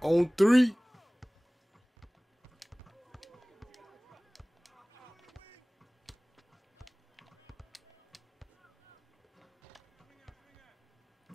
On three.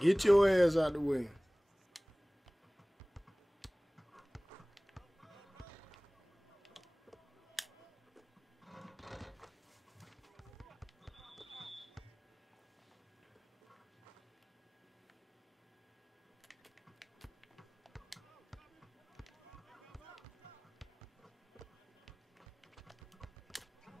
Get your ass out the way.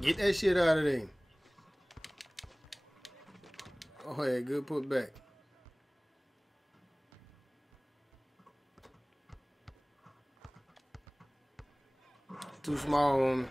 Get that shit out of there. Oh, yeah, good put back. Too small on me.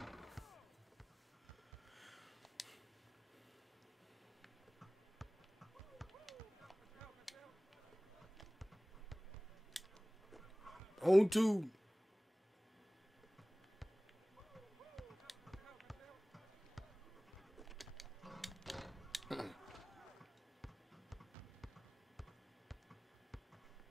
On two.